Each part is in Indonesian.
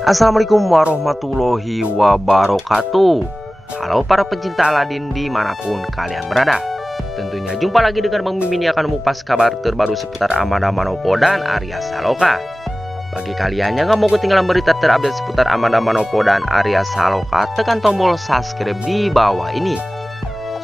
Assalamualaikum warahmatullahi wabarakatuh. Halo para pencinta Aladin di mana pun kalian berada. Tentunya jumpa lagi dengan Bang Mimin yang akan mengupas kabar terbaru seputar Amanda Manopo dan Arya Saloka. Bagi kalian yang gak mau ketinggalan berita terupdate seputar Amanda Manopo dan Arya Saloka Tekan tombol subscribe di bawah ini.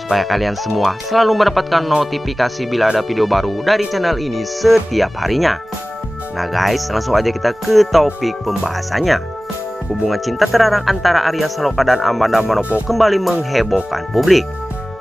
Supaya kalian semua selalu mendapatkan notifikasi bila ada video baru dari channel ini setiap harinya Nah guys, langsung aja kita ke topik pembahasannya Hubungan cinta terlarang antara Arya Saloka dan Amanda Manopo kembali menghebohkan publik.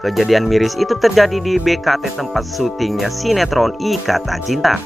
Kejadian miris itu terjadi di BKT tempat syutingnya sinetron Ikatan Cinta.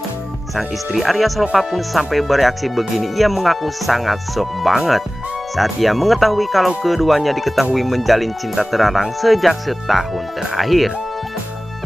Sang istri Arya Saloka pun sampai bereaksi begini, ia mengaku sangat shock banget saat ia mengetahui kalau keduanya diketahui menjalin cinta terlarang sejak setahun terakhir.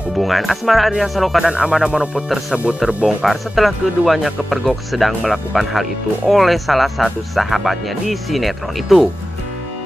Hubungan asmara Arya Saloka dan Amanda Manopo tersebut terbongkar setelah keduanya kepergok sedang melakukan hal itu oleh salah satu sahabatnya di sinetron itu.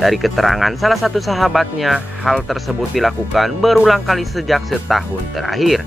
Dari keterangan salah satu sahabatnya, hal tersebut dilakukan berulang kali sejak setahun terakhir.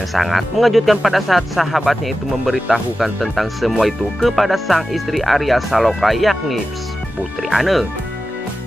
Yang sangat mengejutkan pada saat sahabatnya itu memberitahukan tentang semua itu kepada sang istri Arya Saloka yakni Putri Ane.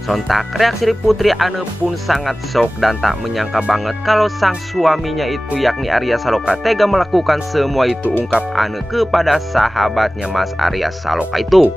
Sontak reaksi Putri Ane pun sangat shock dan tak menyangka banget kalau sang suaminya itu yakni Arya Saloka tega melakukan semua itu ungkap Ane kepada sahabatnya Mas Arya Saloka itu.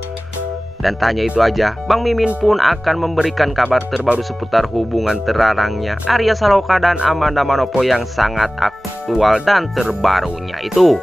Dan tanya itu aja, Bang Mimin pun akan memberikan kabar terbaru seputar hubungan terlarangnya Arya Saloka dan Amanda Manopo yang sangat aktual dan terbarunya itu.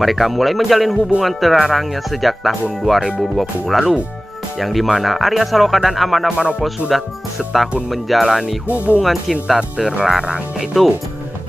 Mereka mulai menjalin hubungan terlarangnya sejak tahun 2020 lalu yang di mana Arya Saloka dan Amanda Manopo sudah setahun menjalani hubungan cinta terlarangnya itu.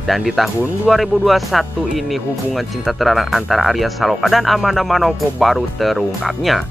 Dan di tahun 2021 ini hubungan cinta terlarang antara Arya Saloka dan Amanda Manopo baru terungkapnya.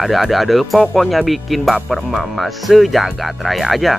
Ada-ada-ada pokoknya bikin baper emak-emak sejagat raya aja.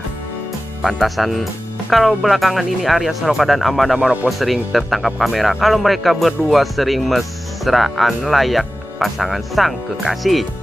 Pantasan kalau belakangan ini Arya Saloka dan Amanda Manopo sering tertangkap kamera kalau mereka berdua sering mesraan layak pasangan sang kekasih.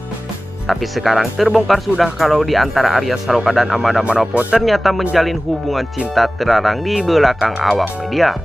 Tapi sekarang terbongkar sudah kalau di antara Arya Saloka dan Amanda Manopo ternyata menjalin hubungan cinta terlarang di belakang awak media.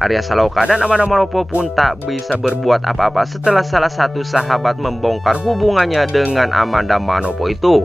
Arya Saloka dan Amanda Manopo pun tak bisa berbuat apa-apa setelah salah satu sahabat membongkar hubungannya dengan Amanda Manopo itu.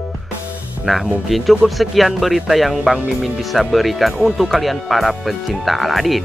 Nah mungkin cukup sekian berita yang Bang Mimin bisa berikan untuk kalian para pencinta Aladin.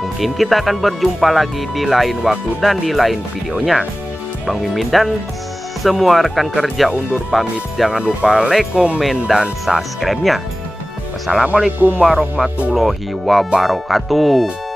Mungkin kita akan berjumpa lagi di lain waktu dan di lain videonya. Bang Mimin dan semua rekan kerja undur pamit. Jangan lupa like, komen, dan subscribe-nya. Wassalamualaikum warahmatullahi wabarakatuh.